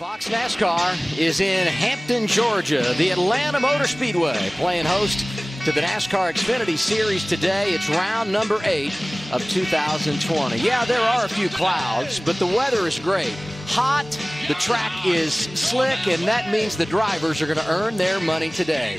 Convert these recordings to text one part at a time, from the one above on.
Fox NASCAR is in Hampton, Georgia, the Atlanta Motor Speedway, playing host to the NASCAR Xfinity Series today. It's round number eight of 2020. Yeah, there are a few clouds, but the weather is great. Hot, the track is slick, and that means the drivers are going to earn their money today.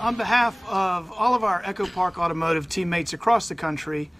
On behalf of all of our Echo Park Automotive teammates across the country,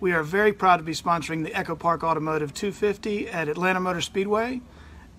we are very proud to be sponsoring the Echo Park Automotive 250 at Atlanta Motor Speedway.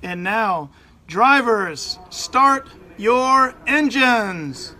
And now, drivers, start your engines.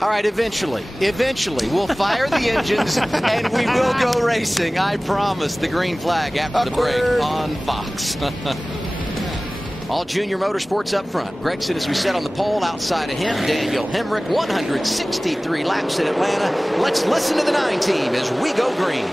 All right, eventually, eventually, we'll fire the engines and we will go racing. I promise. The green flag after the break on Fox. All junior motorsports up front. Gragson, as we said on the pole, outside of him, Daniel Hemric, 163 laps in Atlanta. Let's listen to the nine team as we go green.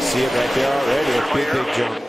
See it right there already. A big, big jump.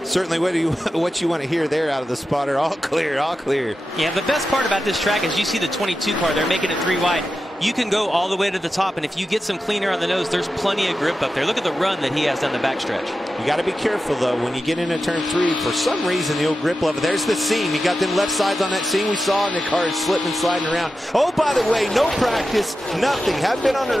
Certainly what do you what you want to hear there out of the spotter. All clear, all clear. Yeah, the best part about this track is you see the 22 car. They're making it three wide. You can go all the way to the top, and if you get some cleaner on the nose, there's plenty of grip up there. Look at the run that he has down the backstretch. You got to be careful though when you get into turn three. For some reason, the old grip level. There's the seam. You got them left sides on that seam we saw, and the car is slipping, and sliding around. Oh, by the way, no practice, nothing. Haven't been on a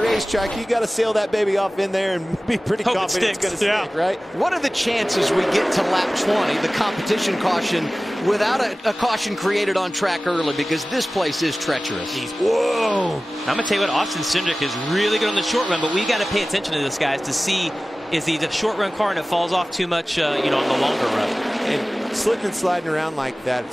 racetrack. You got to sail that baby off in there and be pretty Hope confident it it's going to yeah. stick, right? What are the chances we get to lap 20, the competition caution, without a, a caution created on track early? Because this place is treacherous. Whoa! I'm going to tell you what, Austin Cindric is really good on the short run, but we got to pay attention to this, guys, to see is he the short run car and it falls off too much, uh, you know, on the longer run. And slipping and sliding around like that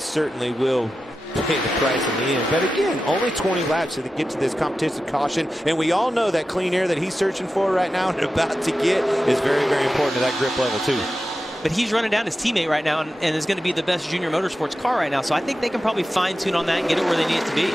certainly will pay the price in the end. But again, only 20 laps to get to this competition caution. And we all know that clean air that he's searching for right now and about to get is very, very important to that grip level, too. But he's running down his teammate right now and, and is going to be the best junior motorsports car right now. So I think they can probably fine tune on that and get it where they need it to be.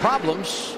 Problems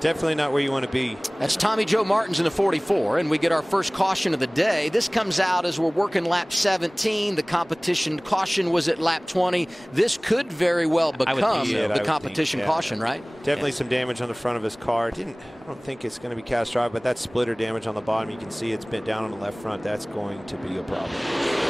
Definitely not where you want to be. That's Tommy Joe Martins in the 44, and we get our first caution of the day. This comes out as we're working lap 17. The competition caution was at lap 20. This could very well become the competition think, yeah. caution, right? Definitely yeah. some damage on the front of his car. Didn't I don't think it's going to be cast drive, but that splitter damage on the bottom, you can see it's bent down on the left front. That's going to be a problem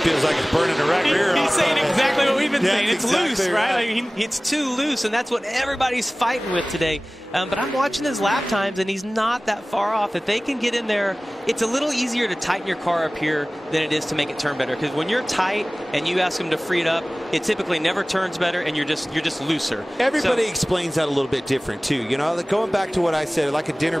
feels like it's burning the right he, rear He's saying exactly what we've been yeah, saying. It's exactly loose, right? right. It's too loose, and that's what everybody's fighting with today. Um, but I'm watching his lap times, and he's not that far off. If they can get in there, it's a little easier to tighten your car up here than it is to make it turn better. Because when you're tight and you ask them to free it up, it typically never turns better, and you're just you're just looser. Everybody so, explains that a little bit different too. You know, going back to what I said, like a dinner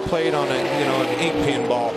plate on a you know an ink pen ball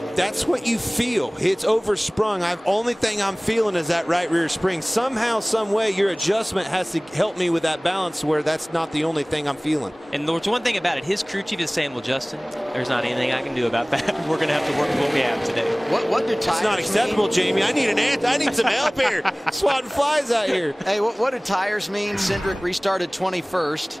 that's what you feel. It's oversprung. The only thing I'm feeling is that right rear spring. Somehow, some way, your adjustment has to help me with that balance where that's not the only thing I'm feeling. And there's one thing about it. His crew chief is saying, well, Justin, there's not anything I can do about that. We're going to have to work with what we have today. What, what did tires It's not acceptable, mean? Jamie. I need an ant. I need some help here. Swatting flies out here. Hey, what, what did tires mean? Cindric restarted 21st,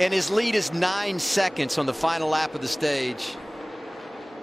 and his lead is nine seconds on the final lap of the stage.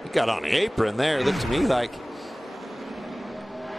He got on the apron there. It looked to me like.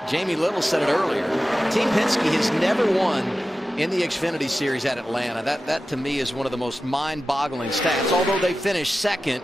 Jamie Little said it earlier. Team Penske has never won in the Xfinity Series at Atlanta. That, that to me is one of the most mind-boggling stats. Although they finished second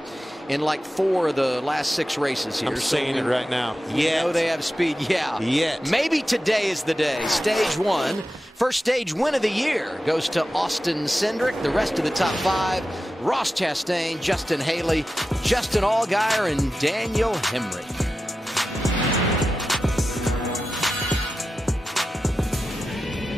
in like four of the last six races here. I'm saying so it right now. Yeah. they have speed. Yeah. Yet. Maybe today is the day. Stage one. First stage win of the year goes to Austin Cindric. The rest of the top five, Ross Chastain, Justin Haley, Justin Allgaier, and Daniel Hemric.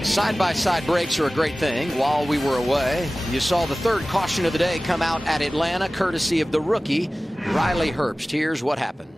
Side-by-side breaks are a great thing. While we were away, you saw the third caution of the day come out at Atlanta, courtesy of the rookie, Riley Herbst. Here's what happened.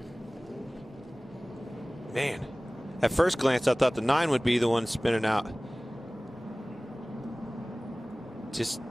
Man, at first glance, I thought the nine would be the one spinning out. Just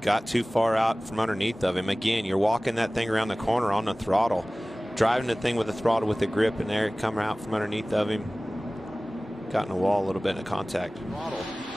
got too far out from underneath of him. Again, you're walking that thing around the corner on the throttle, driving the thing with the throttle with the grip, and there it come out from underneath of him got in a wall a little bit in a contact.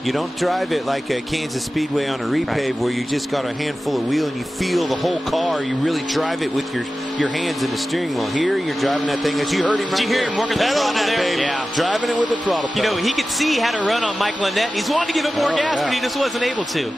You don't drive it like a Kansas Speedway on a repave right. where you just got a handful of wheel and you feel the whole car. You really drive it with your your hands in the steering wheel. Here, you're driving that thing as you heard him. Did right you hear there. him working pedal the throttle that there? baby. Yeah, driving it with the throttle. Pedal. You know, he could see how to run on Mike Lannett. He's wanting to give it more oh, gas, yeah. but he just wasn't able to.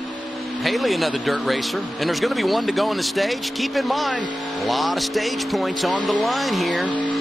Haley, another dirt racer, and there's going to be one to go on the stage. Keep in mind, a lot of stage points on the line here.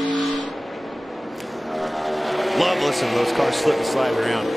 Love listening to those cars slip and slide around.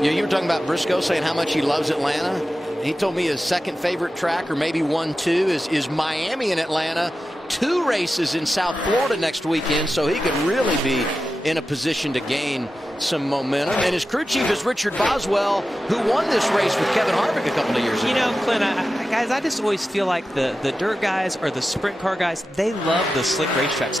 Yeah, you were talking about Briscoe saying how much he loves Atlanta. He told me his second favorite track, or maybe one, two, is, is Miami and Atlanta. Two races in South Florida next weekend, so he could really be in a position to gain some momentum. And his crew chief is Richard Boswell, who won this race with Kevin Harvick a couple of years ago. You know, Clint, I, I, guys, I just always feel like the, the dirt guys or the sprint car guys, they love the slick racetracks.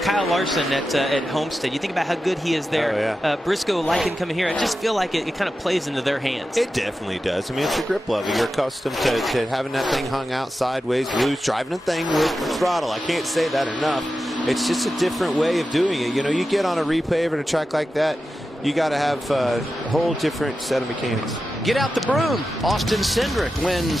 Kyle Larson at uh, at Homestead, you think about how good he is there. Oh, yeah. uh, Briscoe Liken coming here. I just feel like it, it kind of plays into their hands. It definitely does. I mean, it's a grip level. You're accustomed to, to having that thing hung out sideways, loose, driving a thing with throttle. I can't say that enough. It's just a different way of doing it. You know, you get on a replay at a track like that, you got to have a whole different set of mechanics. Get out the broom. Austin Cindric wins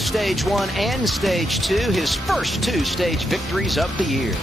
stage one and stage two, his first two stage victories of the year.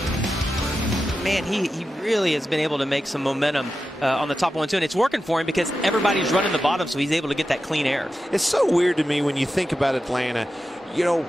Man, he, he really has been able to make some momentum uh, on the top one, too. And it's working for him because everybody's running the bottom, so he's able to get that clean air. It's so weird to me when you think about Atlanta. You know,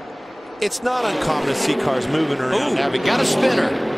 it's not uncommon to see cars moving around. Ooh, having got a spinner.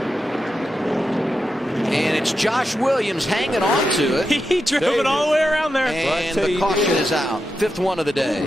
And it's Josh Williams hanging on to it. he drove it all the way around there. And the caution is out. Fifth one of the day.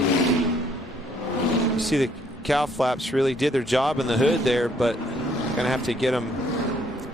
You see the cowl flaps really did their job in the hood there, but going to have to get them.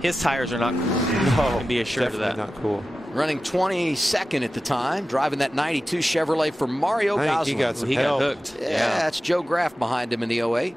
His tires are not no, be assured of that. not cool. Running 22nd at the time, driving that 92 Chevrolet for Mario I think Gosselin. he got some he help. got hooked. yeah, that's Joe Graf behind him in the 08.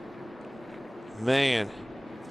Man,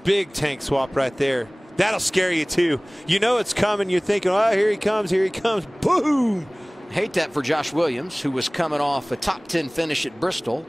big tank swap right there. That'll scare you too. You know it's coming. You're thinking, oh, here he comes, here he comes. Boom! Hate that for Josh Williams, who was coming off a top 10 finish at Bristol,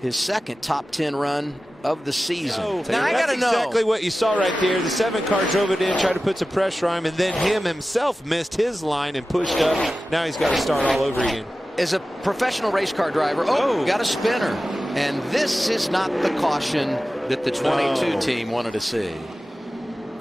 his second top 10 run of the season. Oh, now I gotta know. exactly what you saw right there. The seven car drove it in, tried to put some pressure on him, and then him himself missed his line and pushed up. Now he's got to start all over again. As a professional race car driver, oh, Oh. got a spinner. And this is not the caution that the 22 No. team wanted to see.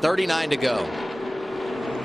39 to go.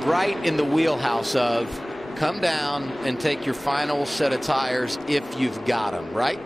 Right in the wheelhouse of come down and take your final set of tires if you've got them, right?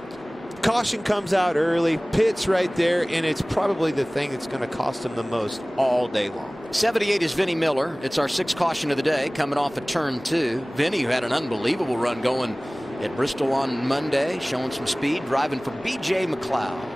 Caution comes out early, pits right there, and it's probably the thing that's going to cost them the most all day long. 78 is Vinnie Miller. It's our sixth caution of the day, coming off of turn two. Vinnie, who had an unbelievable run going at Bristol on Monday, showing some speed, driving for BJ McLeod.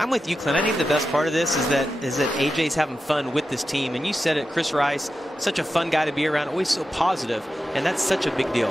I'm with you, Clint. I think the best part of this is that is that AJ's having fun with this team. And you said it, Chris Rice, such a fun guy to be around, always so positive, and that's such a big deal.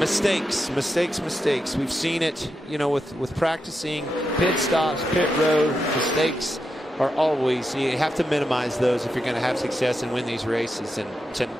Mistakes, mistakes, mistakes. We've seen it, you know, with, with practicing, pit stops, pit road, mistakes are always, you have to minimize those if you're going to have success and win these races. And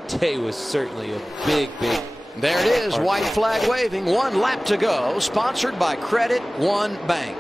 today was certainly a big, big. There it is, white flag waving. One lap to go, sponsored by Credit One Bank.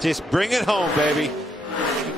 Just bring it home, baby.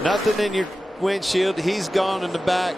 Nothing in your windshield. He's gone in the back.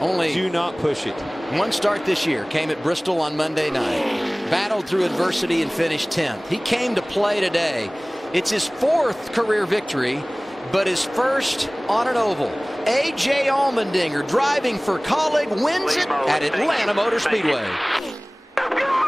Only Do not push it. one start this year came at Bristol on Monday night. Battled through adversity and finished 10th. He came to play today. It's his fourth career victory, but his first on an oval. AJ Allmendinger driving for Kaulig wins it at Atlanta Motor Speedway.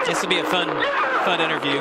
This will be a fun, fun interview.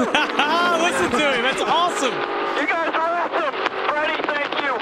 Listen to him. That's awesome. You guys are awesome. Freddie, thank you.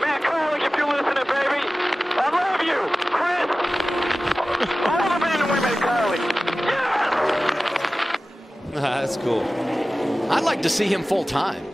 Matt Kaulig, if you're listening, baby. I love you. Chris. All the men and women, Kaulig. Yes! That's cool. I'd like to see him full time.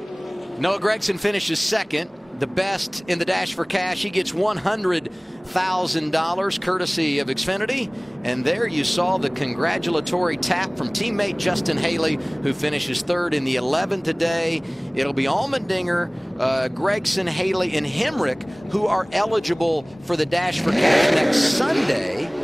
Noah Gragson finishes second. The best in the dash for cash. He gets $100,000 courtesy of Xfinity. And there you saw the congratulatory tap from teammate Justin Haley, who finishes third in the 11 today. It'll be Allmendinger, uh, Gragson, Haley, and Hemric who are eligible for the dash for cash next Sunday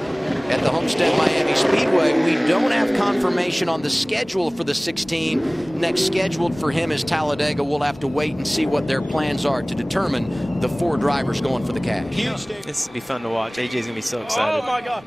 at the Homestead Miami Speedway. We don't have confirmation on the schedule for the 16. Next scheduled for him is Talladega. We'll have to wait and see what their plans are to determine the four drivers going for the cash. This will be fun to watch. AJ's gonna be so excited. Oh, my God.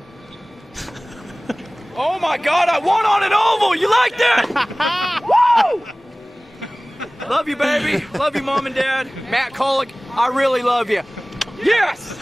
oh, my God. I won on an oval. You like that? Woo! Love you, baby. Love you, Mom and Dad. Matt Kaulig, I really love you. Yes!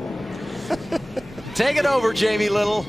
Take it over, Jamie Little.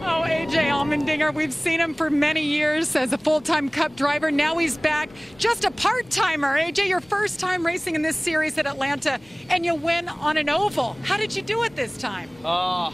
Oh, AJ Allmendinger, we've seen him for many years as a full time cup driver. Now he's back, just a part timer. AJ, your first time racing in this series at Atlanta, and you win on an oval. How did you do it this time? Uh,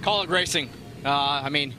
Kaulig Racing. Uh, I mean,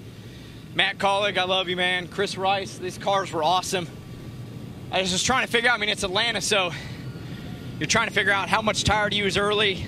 Matt Kaulig, I love you, man. Chris Rice, these cars were awesome. I was just trying to figure out, I mean, it's Atlanta, so you're trying to figure out how much tire to use early.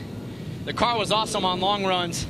The car was awesome on long runs.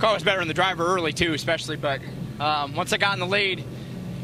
car was better than the driver early too, especially. But um, once I got in the lead,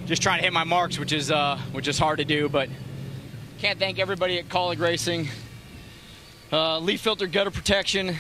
just trying to hit my marks, which is uh, which is hard to do. But can't thank everybody at Kaulig Racing. Uh, leaf filter gutter protection.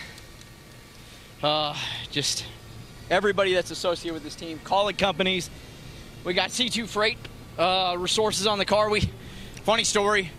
Uh, just everybody that's associated with this team. Kaulig companies. We got C2 Freight uh, resources on the car. We funny story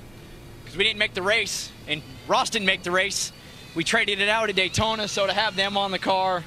because we didn't make the race and Ross didn't make the race. We traded it out at Daytona, so to have them on the car,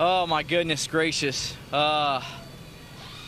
oh my goodness gracious. Uh,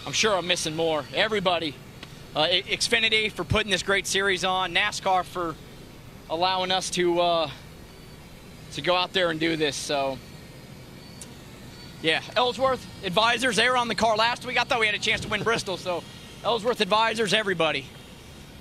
I'm sure I'm missing more. Everybody, uh, Xfinity for putting this great series on, NASCAR for allowing us to uh, to go out there and do this. So, yeah, Ellsworth Advisors, they were on the car last week. I thought we had a chance to win Bristol, so Ellsworth Advisors, everybody.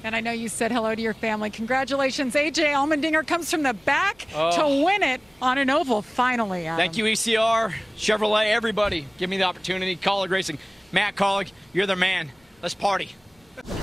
And I know you said hello to your family. Congratulations. AJ Allmendinger comes from the back to oh. win it on an oval finally. Adam. Thank you, ECR, Chevrolet, everybody. Give me the opportunity. Kaulig Racing. Matt Kaulig, you're the man. Let's party.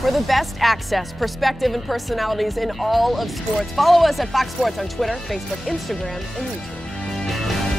For the best access, perspective, and personalities in all of sports, follow us at Fox Sports on Twitter, Facebook, Instagram, and YouTube.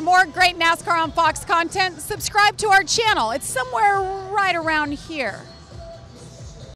For more great NASCAR on Fox content, subscribe to our channel. It's somewhere right around here.